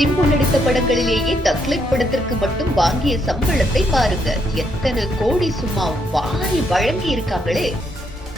சிம்பு நடித்த படங்களிலேயே தக்லைட் படத்திற்கு மட்டும் வாங்கிய சம்பளத்தை பாருங்க. எத்தனை கோடி சும்மா வாரி வழங்கி இருக்காங்களே.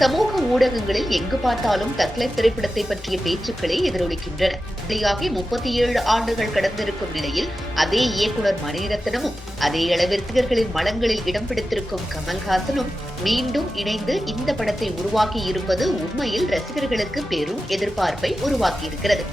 சமூக ஊடகங்களில் எங்கு பார்த்தாலும் தக்லைட் திரைப்படத்தை பற்றிய பேச்சுக்களே எதிரொலிக்கின்றன. வெளியாகி முப்பத்தி ஏழு ஆண்டுகள் கடந்திருக்கும் நிலையில் அதே இயக்குனர் மணிரத்னமும் அதே அளவு ரசிகர்களின் மனங்களில் இடம் பிடித்திருக்கும் கமல்ஹாசனும் மீண்டும் இணைந்து இந்த படத்தை உருவாக்கி இருப்பது உண்மையில் ரசிகர்களுக்கு பெரும் எதிர்பார்ப்பை உருவாக்கி இருக்கிறது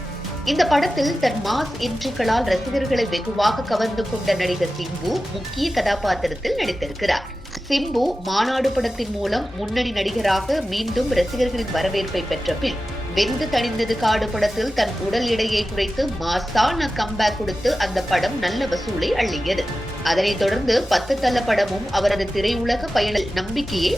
இந்த படத்தில் தன் மாஸ் என்ட்ரிகளால் ரசிகர்களை வெகுவாக கவர்ந்து கொண்ட நடிகர் சிம்பு முக்கிய கதாபாத்திரத்தில் நடித்திருக்கிறார். சிம்பு மாநாடு படத்தின் மூலம் முன்னணி நடிகராக மீண்டும் ரசிகர்களின் வரவேற்பை பெற்ற பின் வெந்து தணிந்தது காடு படத்தில் தன் உடல் எடையை குறைத்து மாசான கம்பேக் கொடுத்து அந்த படம் நல்ல வசூலை அள்ளியது. அதனைத் தொடர்ந்து பத்து தள்ள படமும் அவரது திரையுலக பயண நம்பிக்கையை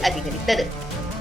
அதிகரித்தது.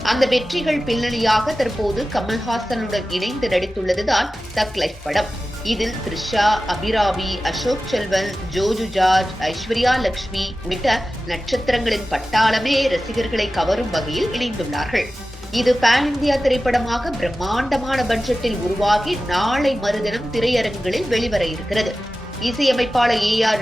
அந்த வெற்றிகள் பின்னணியாக தற்போது கமல்ஹாசனுடன் இணைந்து நடித்துள்ளதுதான் தக் லைஃப் படம். இதில் த்ரிஷா அபிராமி அசோக் செல்வன் ஜோஜு ஜார்ஜ் ஐஸ்வர்யா லட்சுமி உள்ளிட்ட நட்சத்திரங்களின் பட்டாளமே ரசிகர்களை கவரும் வகையில் இணைந்துள்ளார்கள். இது பேன் இந்தியா திரைப்படமாக பிரம்மாண்டமான பட்ஜெட்டில் உருவாகி நாளை மறுதினம் திரையரங்குகளில் வெளிவர இருக்கிறது. இசையமைப்பாளர் ஏ ஆர்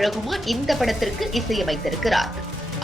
ரகுமான் இந்த படத்திற்கு இசையமைத்திருக்கிறார்.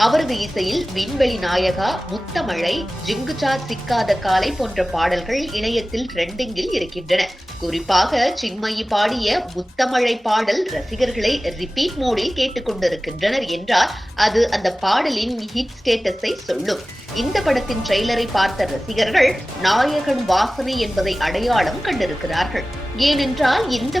அவரது இசையில் விண்வெளி நாயகா முத்தமழை ஜிங்குச்சா சிக்காத காலை போன்ற பாடல்கள் இணையத்தில் ட்ரெண்டிங்கில் இருக்கின்றன. குறிப்பாக சின்மயி பாடிய முத்தமழை பாடல் ரசிகர்களை ரிப்பீட் மோடில் கேட்டுக்கொண்டிருக்கின்றனர் என்றால் அது அந்த பாடலின் ஹிட் ஸ்டேட்டஸை சொல்லும். இந்த படத்தின் ட்ரெய்லரை பார்த்த ரசிகர்கள் நாயகன் வாசனை என்பதை அடையாளம் கண்டிருக்கிறார்கள். ஏனென்றால் இந்த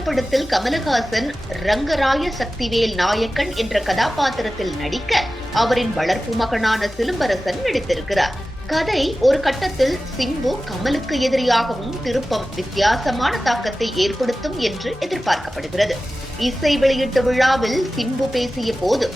படத்தில் கமலஹாசன் ரங்கராய சக்திவேல் நாயக்கன் என்ற கதாபாத்திரத்தில் நடிக்க அவரின் வளர்ப்பு மகனான சிலம்பரசன் நடித்திருக்கிறார். கதை ஒரு கட்டத்தில் சிம்பு கமலுக்கு எதிரியாகவும் திருப்பம் வித்தியாசமான தாக்கத்தை ஏற்படுத்தும் என்று எதிர்பார்க்கப்படுகிறது. இசை வெளியீட்டு விழாவில் சிம்பு பேசிய போது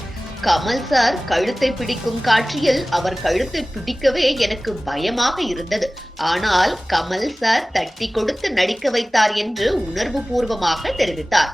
கமல் சார் கழுத்தை பிடிக்கும் காட்சியில் அவர் கழுத்தை பிடிக்கவே எனக்கு பயமாக இருந்தது. ஆனால் கமல் சார் தட்டி கொடுத்து நடிக்க வைத்தார் என்று உணர்வு பூர்வமாக தெரிவித்தார்.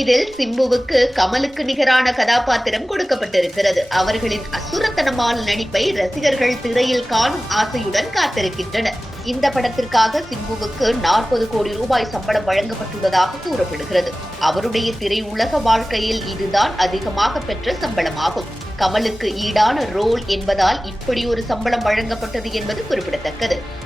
இதில் சிம்புவுக்கு கமலுக்கு நிகரான கதாபாத்திரம் கொடுக்கப்பட்டிருக்கிறது. அவர்களின் அசுரத்தனமான நடிப்பை ரசிகர்கள் திரையில் காணும் ஆசையுடன் காத்திருக்கின்றனர். இந்த படத்திற்காக சிம்புவுக்கு நாற்பது கோடி ரூபாய் சம்பளம் வழங்கப்பட்டுள்ளதாக கூறப்படுகிறது. அவருடைய திரையுலக வாழ்க்கையில் இதுதான் அதிகமாக பெற்ற சம்பளமாகும். கமலுக்கு ஈடான ரோல் என்பதால் இப்படி ஒரு சம்பளம் வழங்கப்பட்டது என்பது குறிப்பிடத்தக்கது.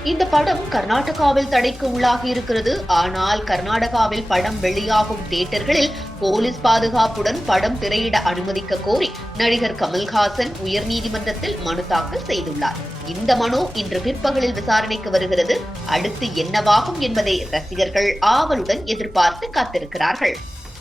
இந்த படம் கர்நாடகாவில் தடைக்கு உள்ளாகி இருக்கிறது. ஆனால் கர்நாடகாவில் படம் வெளியாகும் தியேட்டர்களில் போலீஸ் பாதுகாப்புடன் படம் திரையிட அனுமதிக்க கோரி நடிகர் கமல்ஹாசன் உயர்நீதிமன்றத்தில் மனு தாக்கல் செய்துள்ளார். இந்த மனு இன்று பிற்பகலில் விசாரணைக்கு வருகிறது. அடுத்து என்னவாகும் என்பதை ரசிகர்கள் ஆவலுடன் எதிர்பார்த்து காத்திருக்கிறார்கள்.